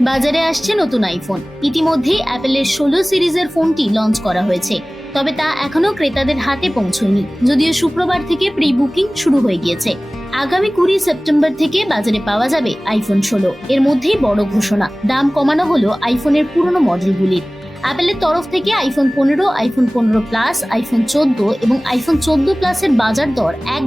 বাজারে আসছে নতুন আইফোন ইতিমধ্যেই অ্যাপেলের ষোলো সিরিজের ফোনটি লঞ্চ করা হয়েছে। তবে তা এখনও ক্রেতাদের হাতে পৌঁছয়নি। যদিও শুক্রবার থেকে প্রি বুকিং শুরু হয়ে গিয়েছে। আগামী কুড়ি সেপ্টেম্বর থেকে বাজারে পাওয়া যাবে আইফোন ষোলো। এর মধ্যেই বড় ঘোষণা। দাম কমানো হলো আইফোনের পুরনো মডেলগুলির। অ্যাপেলের তরফ থেকে আইফোন পনেরো আইফোন পনেরো প্লাস আইফোন চোদ্দ এবং আইফোন চোদ্দ প্লাসের বাজার দর এক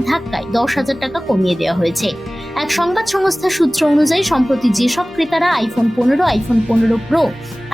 ধাক্কায় দশ হাজার টাকা কমিয়ে দেওয়া হয়েছে। এক সংবাদ সংস্থার সূত্র অনুযায়ী, সম্প্রতি যেসব ক্রেতারা আইফোন পনেরো আইফোন পনেরো প্রো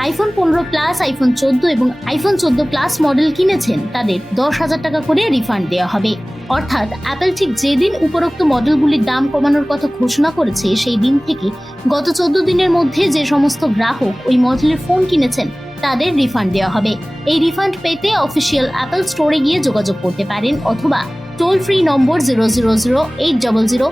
আইফোন পনেরো প্লাস আইফোন চোদ্দ এবং আইফোন চোদ্দ প্লাস মডেল কিনেছেন, তাদের দশ হাজার টাকা করে রিফান্ড দেওয়া হবে। অর্থাৎ অ্যাপেল ঠিক যেদিন উপরোক্ত মডেলগুলির দাম কমানোর কথা ঘোষণা করেছে, সেই দিন থেকে গত চোদ্দ দিনের মধ্যে যে সমস্ত গ্রাহক ওই মডেলের ফোন কিনেছেন, তাদের রিফান্ড দেওয়া হবে। এই রিফান্ড পেতে অফিসিয়াল অ্যাপেল স্টোরে গিয়ে যোগাযোগ করতে পারেন অথবা toll free number zero zero zero eight double zero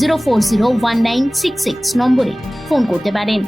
zero four zero one nine six six নম্বরে ফোন করতে পারেন।